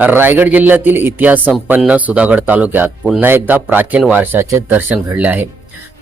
रायगड जिल्ह्यातील इतिहास संपन्न सुधागड तालुक्यात पुन्हा एकदा प्राचीन वारशाचे दर्शन घडले आहे.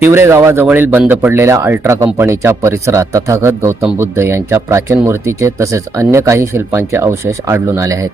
तिवरे गावाजवळील बंद पडलेल्या अल्ट्रा कंपनीच्या परिसरात तथागत गौतम बुद्ध यांच्या प्राचीन मूर्तीचे तसेच अन्य काही शिल्पांचे अवशेष आढळून आले आहेत.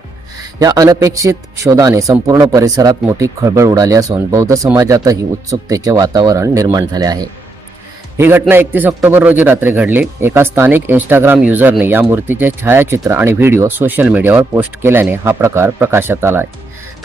या अनपेक्षित शोधाने संपूर्ण परिसरात मोठी खळबळ उडाली असून बौद्ध समाजातही उत्सुकतेचे वातावरण निर्माण झाले आहे. ही घटना एकतीस ऑक्टोबर रोजी रात्री घडली. एका स्थानिक इंस्टाग्राम युजरने या मूर्तीचे छायाचित्र आणि व्हिडिओ सोशल मीडियावर पोस्ट केल्याने हा प्रकार प्रकाशात आलाय.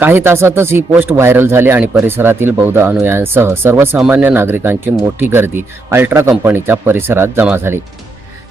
काही तासातच ही पोस्ट व्हायरल झाली आणि परिसरातील बौद्ध अनुयायांसह सर्वसामान्य नागरिकांची मोठी गर्दी अल्ट्रा कंपनीच्या परिसरात जमा झाली.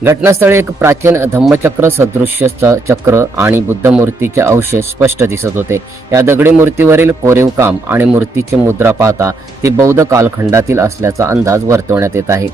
घटनास्थळी एक प्राचीन धम्मचक्र सदृश्य चक्र आणि बुद्ध मूर्तीचे अवशेष स्पष्ट दिसत होते. या दगडी मूर्तीवरील कोरीव काम आणि मूर्तीची मुद्रा पाहता ती बौद्ध कालखंडातील असल्याचा अंदाज वर्तवण्यात येत आहे.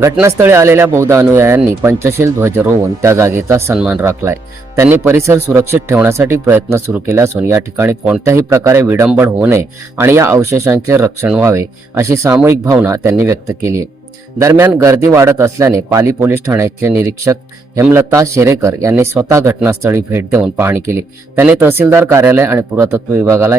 घटनास्थळी आलेल्या बौद्ध अनुयायांनी पंचशील ध्वज रोवून त्या जागेचा सन्मान राखलाय. त्यांनी परिसर सुरक्षित ठेवण्यासाठी प्रयत्न सुरू केले असून या ठिकाणी कोणत्याही प्रकारे विडंबन होऊ नये आणि या अवशेषांचे रक्षण व्हावे अशी सामूहिक भावना त्यांनी व्यक्त केली आहे. दरम्यान गर्दी वाढत असल्याने पाली पोलीस ठाण्याचे निरीक्षक हेमलता शेरेकर यांनी स्वतः घटनास्थळी भेट देऊन पाहणी केली. त्यांनी तहसीलदार कार्यालय आणि पुरातत्व विभागाला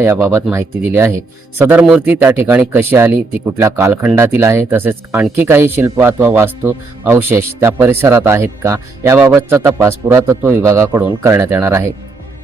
याबाबत माहिती दिली आहे. सदर मूर्ती त्या ठिकाणी कशी आली ती कुठल्या कालखंडातील आहे तसेच आणखी काही शिल्प अथवा वास्तू अवशेष त्या परिसरात आहेत का याबाबतचा तपास पुरातत्व विभागाकडून करण्यात येणार आहे.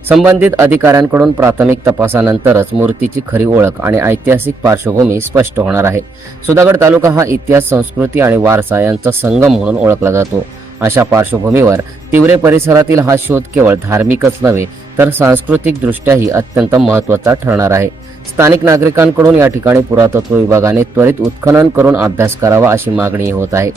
संबंधित अधिकाऱ्यांकडून प्राथमिक तपासानंतरच मूर्तीची खरी ओळख आणि ऐतिहासिक पार्श्वभूमी स्पष्ट होणार आहे. सुधागड तालुका हा इतिहास संस्कृती आणि वारसा यांचा संगम म्हणून ओळखला जातो. अशा पार्श्वभूमीवर तिवरे परिसरातील हा शोध केवळ धार्मिकच नव्हे तर सांस्कृतिक दृष्ट्याही अत्यंत महत्त्वाचा ठरणार आहे. स्थानिक नागरिकांकडून या ठिकाणी पुरातत्व विभागाने त्वरित उत्खनन करून अभ्यास करावा अशी मागणी होत आहे.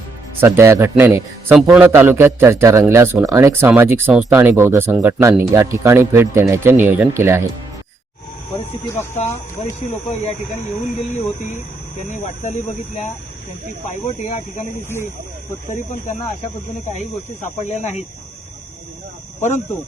सध्या या घटनेने संपूर्ण तालुक्यात चर्चा रंगल्या असून अनेक सामाजिक संस्था आणि बौद्ध संघटनांनी या ठिकाणी भेट देण्याचे नियोजन केले आहे. परिस्थिती बघता बरीचशी लोक या ठिकाणी येऊन गेलेली होती. त्यांनी वाटचाली बघितल्या. त्यांची पायवट या ठिकाणी दिसली. पण तरी पण त्यांना अशा पद्धतीने काही गोष्टी सापडल्या नाहीत. परंतु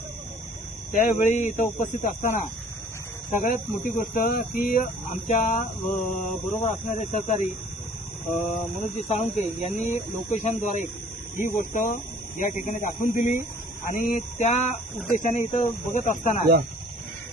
त्यावेळी इथं उपस्थित असताना सगळ्यात मोठी गोष्ट की आमच्या बरोबर असणारे सहकारी अं, मनोजजी साळुंके यांनी लोकेशनद्वारे ही गोष्ट या ठिकाणी दाखवून दिली आणि त्या उद्देशाने इथं बघत असताना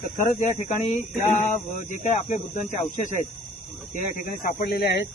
तर खरंच या ठिकाणी या जे काही आपल्या बुद्धांचे अवशेष आहेत ते या ठिकाणी सापडलेले आहेत.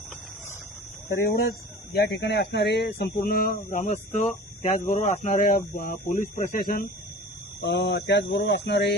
तर एवढंच या ठिकाणी असणारे संपूर्ण ग्रामस्थ त्याचबरोबर असणारे पोलीस प्रशासन त्याचबरोबर असणारे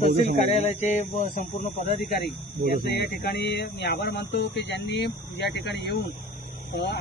तहसील कार्यालयाचे व संपूर्ण पदाधिकारी यांचं या ठिकाणी मी आभार मानतो की ज्यांनी या ठिकाणी येऊन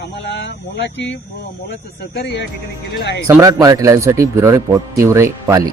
आम्हाला मोलाची मोलाचं सहकार्य या ठिकाणी केलेलं आहे. सम्राट मराठी लाईव्हसाठी ब्युरो रिपोर्ट तिवरे पाली.